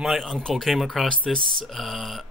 my uncle came across this uh,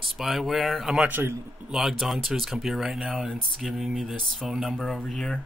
spyware. I'm actually logged onto his computer right now, and it's giving me this phone number over here.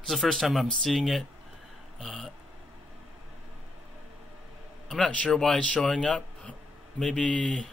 It's the first time I'm seeing it. Uh, I'm not sure why it's showing up. Maybe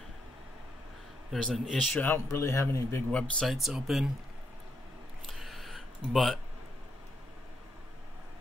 there's an issue. I don't really have any big websites open, but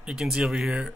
you can see over here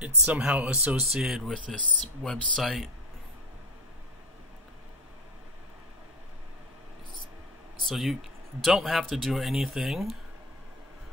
it's somehow associated with this website. So you don't have to do anything.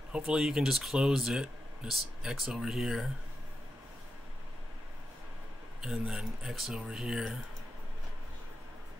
Hopefully you can just close it, this X over here. And then X over here.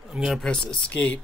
I'm going to press escape.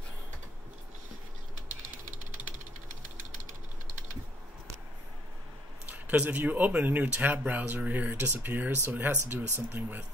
Because if you open a new tab browser here, it disappears. So it has to do with something with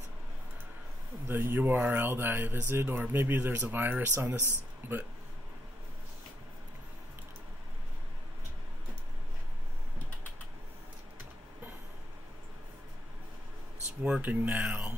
the URL that I visit, or maybe there's a virus on this, but it's working now.